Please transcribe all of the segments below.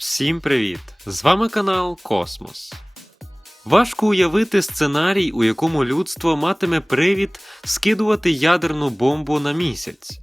Всім привіт! З вами канал Космос. Важко уявити сценарій, у якому людство матиме привід скидувати ядерну бомбу на місяць.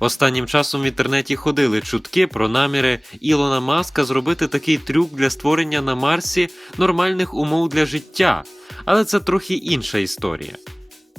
Останнім часом в інтернеті ходили чутки про наміри Ілона Маска зробити такий трюк для створення на Марсі нормальних умов для життя, але це трохи інша історія.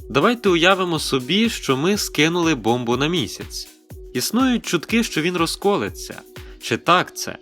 Давайте уявимо собі, що ми скинули бомбу на місяць. Існують чутки, що він розколеться. Чи так це?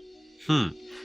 Хм,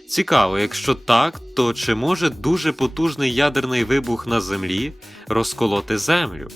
цікаво, якщо так, то чи може дуже потужний ядерний вибух на Землі розколоти Землю?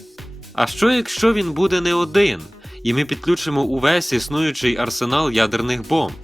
А що якщо він буде не один, і ми підключимо увесь існуючий арсенал ядерних бомб?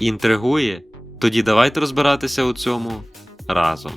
Інтригує? Тоді давайте розбиратися у цьому разом.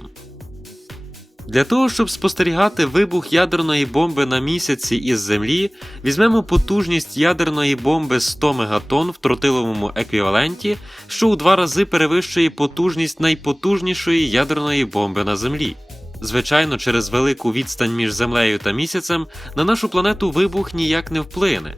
Для того, щоб спостерігати вибух ядерної бомби на місяці із Землі, візьмемо потужність ядерної бомби 100 мегатон в тротиловому еквіваленті, що у два рази перевищує потужність найпотужнішої ядерної бомби на Землі. Звичайно, через велику відстань між Землею та місяцем на нашу планету вибух ніяк не вплине.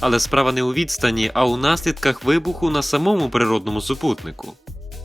Але справа не у відстані, а у наслідках вибуху на самому природному супутнику.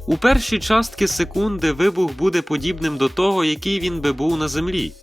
У перші частки секунди вибух буде подібним до того, який він би був на Землі.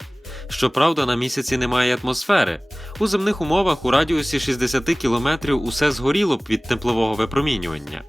Щоправда, на місяці немає атмосфери. У земних умовах у радіусі 60 км усе згоріло б від теплового випромінювання.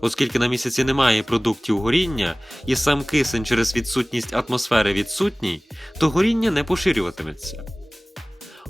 Оскільки на місяці немає продуктів горіння, і сам кисень через відсутність атмосфери відсутній, то горіння не поширюватиметься.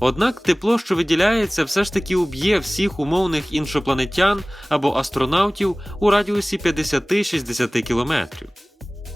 Однак тепло, що виділяється, все ж таки уб'є всіх умовних іншопланетян або астронавтів у радіусі 50-60 кілометрів.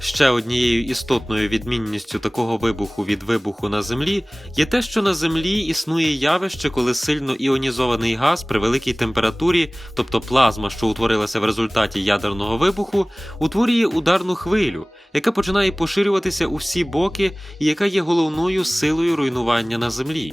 Ще однією істотною відмінністю такого вибуху від вибуху на Землі є те, що на Землі існує явище, коли сильно іонізований газ при великій температурі, тобто плазма, що утворилася в результаті ядерного вибуху, утворює ударну хвилю, яка починає поширюватися у всі боки і яка є головною силою руйнування на Землі.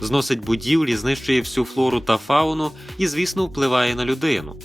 Зносить будівлі, знищує всю флору та фауну і, звісно, впливає на людину.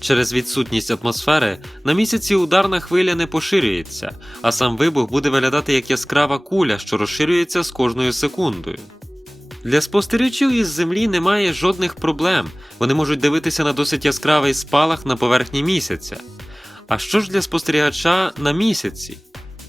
Через відсутність атмосфери на місяці ударна хвиля не поширюється, а сам вибух буде виглядати як яскрава куля, що розширюється з кожною секундою. Для спостерігачів із Землі немає жодних проблем, вони можуть дивитися на досить яскравий спалах на поверхні місяця. А що ж для спостерігача на місяці?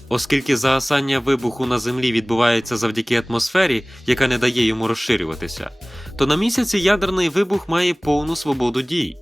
Оскільки загасання вибуху на Землі відбувається завдяки атмосфері, яка не дає йому розширюватися, то на місяці ядерний вибух має повну свободу дій.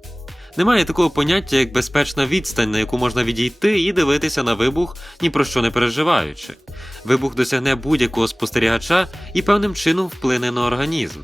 Немає такого поняття, як безпечна відстань, на яку можна відійти і дивитися на вибух, ні про що не переживаючи. Вибух досягне будь-якого спостерігача і певним чином вплине на організм.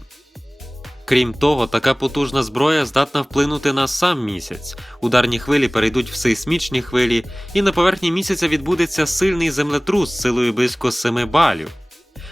Крім того, така потужна зброя здатна вплинути на сам місяць. Ударні хвилі перейдуть в сейсмічні хвилі, і на поверхні місяця відбудеться сильний землетрус з силою близько 7 балів.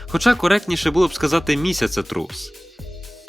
Хоча коректніше було б сказати місяцетрус.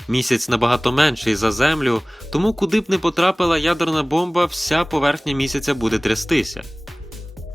Місяць набагато менший за Землю, тому куди б не потрапила ядерна бомба, вся поверхня місяця буде трястися.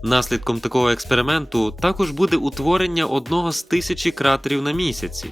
Наслідком такого експерименту також буде утворення одного з тисячі кратерів на місяці,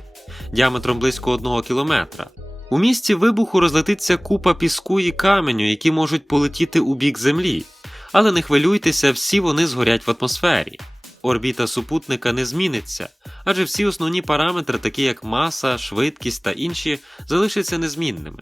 діаметром близько одного кілометра. У місці вибуху розлетиться купа піску і каменю, які можуть полетіти у бік Землі, але не хвилюйтеся, всі вони згорять в атмосфері. Орбіта супутника не зміниться, адже всі основні параметри, такі як маса, швидкість та інші, залишаться незмінними.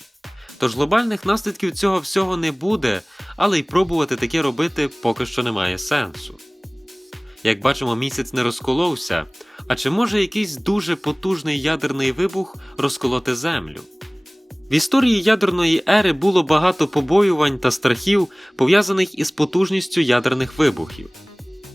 Тож глобальних наслідків цього всього не буде, але й пробувати таке робити поки що немає сенсу. Як бачимо, місяць не розколовся, а чи може якийсь дуже потужний ядерний вибух розколоти Землю? В історії ядерної ери було багато побоювань та страхів, пов'язаних із потужністю ядерних вибухів.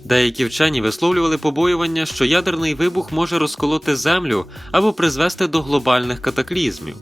Деякі вчені висловлювали побоювання, що ядерний вибух може розколоти Землю або призвести до глобальних катаклізмів.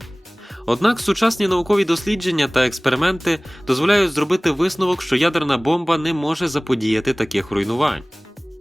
Однак сучасні наукові дослідження та експерименти дозволяють зробити висновок, що ядерна бомба не може заподіяти таких руйнувань.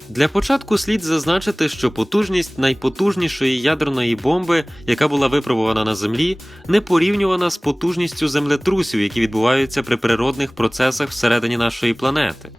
Для початку слід зазначити, що потужність найпотужнішої ядерної бомби, яка була випробувана на Землі, не порівнювана з потужністю землетрусів, які відбуваються при природних процесах всередині нашої планети.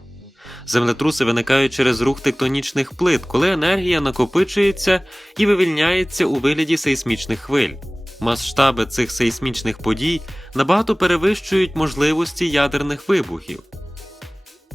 Землетруси виникають через рух тектонічних плит, коли енергія накопичується і вивільняється у вигляді сейсмічних хвиль. Масштаби цих сейсмічних подій набагато перевищують можливості ядерних вибухів.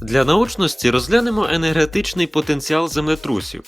Для наочності розглянемо енергетичний потенціал землетрусів.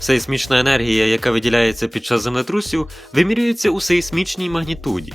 Сейсмічна енергія, яка виділяється під час землетрусів, вимірюється у сейсмічній магнітуді.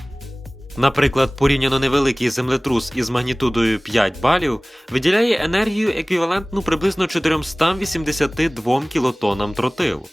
Наприклад, порівняно невеликий землетрус із магнітудою 5 балів виділяє енергію еквівалентну приблизно 482 кілотонам тротилу.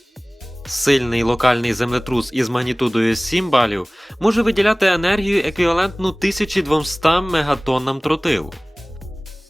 Сильний локальний землетрус із магнітудою 7 балів може виділяти енергію еквівалентну 1200 мегатоннам тротилу.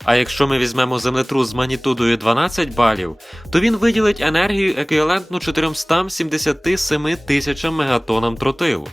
А якщо ми візьмемо землетрус з магнітудою 12 балів, то він виділить енергію еквівалентну 477 тисячам мегатонам тротилу.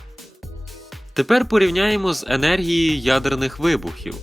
Тепер порівняємо з енергією ядерних вибухів.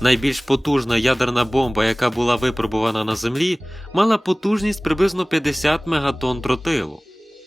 Найбільш потужна ядерна бомба, яка була випробувана на Землі, мала потужність приблизно 50 мегатон тротилу.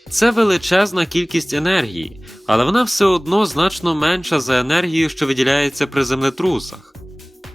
Це величезна кількість енергії, але вона все одно значно менша за енергію, що виділяється при землетрусах.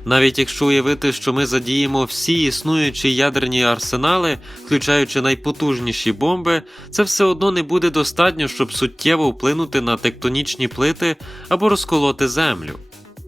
Навіть якщо уявити, що ми задіємо всі існуючі ядерні арсенали, включаючи найпотужніші бомби, це все одно не буде достатньо, щоб суттєво вплинути на тектонічні плити або розколоти землю.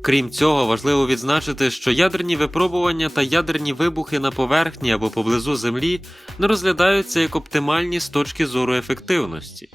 Крім цього, важливо відзначити, що ядерні випробування та ядерні вибухи на поверхні або поблизу Землі не розглядаються як оптимальні з точки зору ефективності.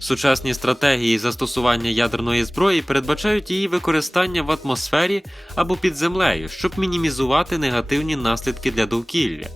Сучасні стратегії застосування ядерної зброї передбачають її використання в атмосфері або під землею, щоб мінімізувати негативні наслідки для довкілля.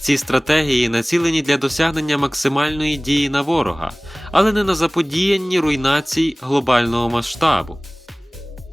Ці стратегії націлені для досягнення максимальної дії на ворога, але не на заподіянні руйнацій глобального масштабу.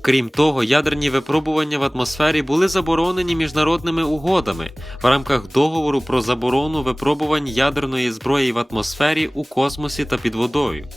Крім того, ядерні випробування в атмосфері були заборонені міжнародними угодами в рамках договору про заборону випробувань ядерної зброї в атмосфері у космосі та під водою.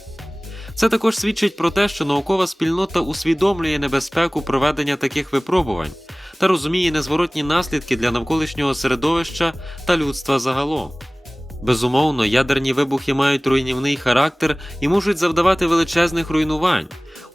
Це також свідчить про те, що наукова спільнота усвідомлює небезпеку проведення таких випробувань та розуміє незворотні наслідки для навколишнього середовища та людства загалом. Безумовно, ядерні вибухи мають руйнівний характер і можуть завдавати величезних руйнувань.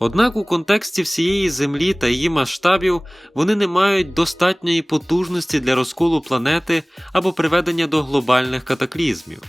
Однак у контексті всієї Землі та її масштабів вони не мають достатньої потужності для розколу планети або приведення до глобальних катаклізмів.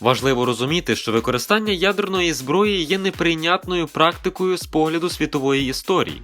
Важливо розуміти, що використання ядерної зброї є неприйнятною практикою з погляду світової історії.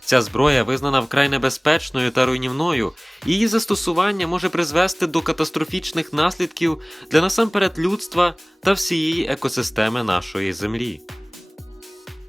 Ця зброя визнана вкрай небезпечною та руйнівною, і її застосування може призвести до катастрофічних наслідків для насамперед людства та всієї екосистеми нашої Землі.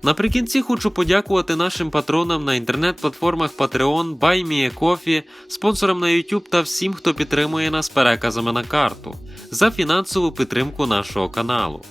Наприкінці хочу подякувати нашим патронам на інтернет-платформах Patreon, BuyMeACoffee, спонсорам на YouTube та всім, хто підтримує нас переказами на карту за фінансову підтримку нашого каналу.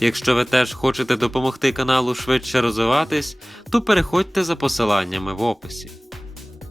Якщо ви теж хочете допомогти каналу швидше розвиватись, то переходьте за посиланнями в описі.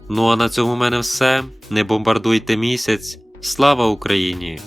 Ну а на цьому в мене все. Не бомбардуйте місяць. Слава Україні!